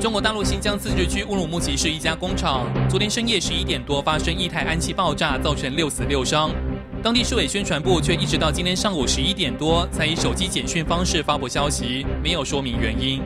中国大陆新疆自治区乌鲁木齐市一家工厂，昨天深夜十一点多发生一台氨气爆炸，造成六死六伤。当地市委宣传部却一直到今天上午十一点多，才以手机简讯方式发布消息，没有说明原因。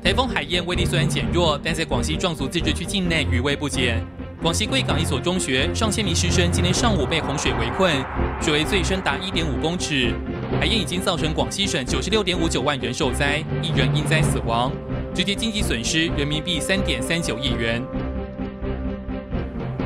台风海燕威力虽然减弱，但在广西壮族自治区境内余威不减。广西贵港一所中学上千名师生今天上午被洪水围困，水位最深达一点五公尺。海燕已经造成广西省九十六点五九万人受灾，一人因灾死亡。直接经济损失人民币三点三九亿元。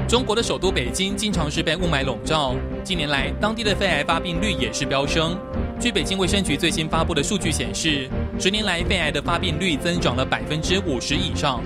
中国的首都北京经常是被雾霾笼罩，近年来当地的肺癌发病率也是飙升。据北京卫生局最新发布的数据显示，十年来肺癌的发病率增长了百分之五十以上。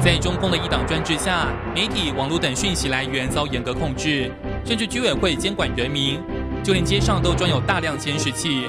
在中共的一党专制下，媒体、网络等讯息来源遭严格控制，甚至居委会监管人民，就连街上都装有大量监视器。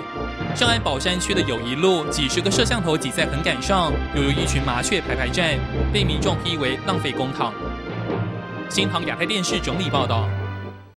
上海宝山区的友谊路，几十个摄像头挤在横杆上，犹如一群麻雀排排站，被民众批为浪费公帑。新唐亚太电视整理报道。